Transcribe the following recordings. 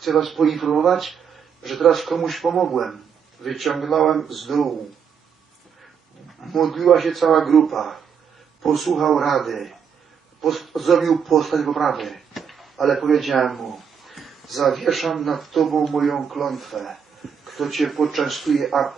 Chcę Was poinformować, że teraz komuś pomogłem. Wyciągnąłem z dołu. Modliła się cała grupa. Posłuchał rady. Pos- zrobił postać poprawy. Ale powiedziałem mu, zawieszam nad Tobą moją klątwę. Kto Cię poczęstuje, a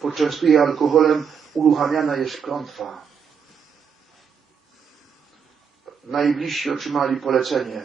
poczęstuje alkoholem, uruchamiana jest klątwa. Najbliżsi otrzymali polecenie.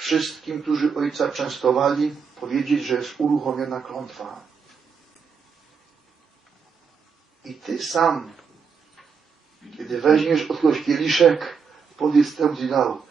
Wszystkim, którzy ojca częstowali, powiedzieć, że jest uruchomiona klątwa. I ty sam, kiedy weźmiesz od kogoś kieliszek, powiedz temu, dał.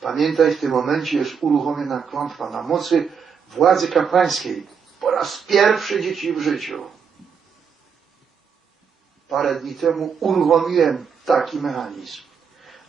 Pamiętaj, w tym momencie jest uruchomiona klątwa na mocy władzy kapłańskiej. Po raz pierwszy dzieci w życiu. Parę dni temu uruchomiłem taki mechanizm.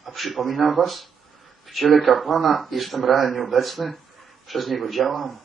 A przypominam was, w ciele kapłana jestem realnie obecny, przez niego działam,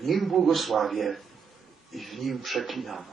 w nim błogosławię i w nim przeklinam.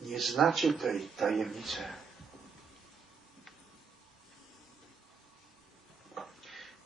Nie znacie tej tajemnicy.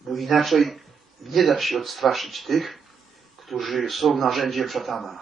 Bo inaczej nie da się odstraszyć tych, którzy są narzędziem szatana.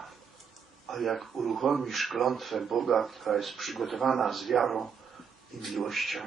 A jak uruchomisz klątwę Boga, która jest przygotowana z wiarą i miłością,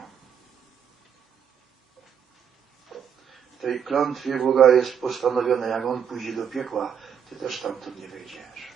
w tej klątwie Boga jest postanowione, jak On pójdzie do piekła, ty też stamtąd nie wyjdziesz.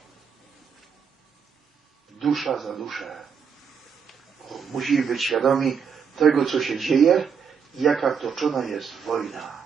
Dusza za duszę. Musimy być świadomi tego, co się dzieje i jaka toczona jest wojna.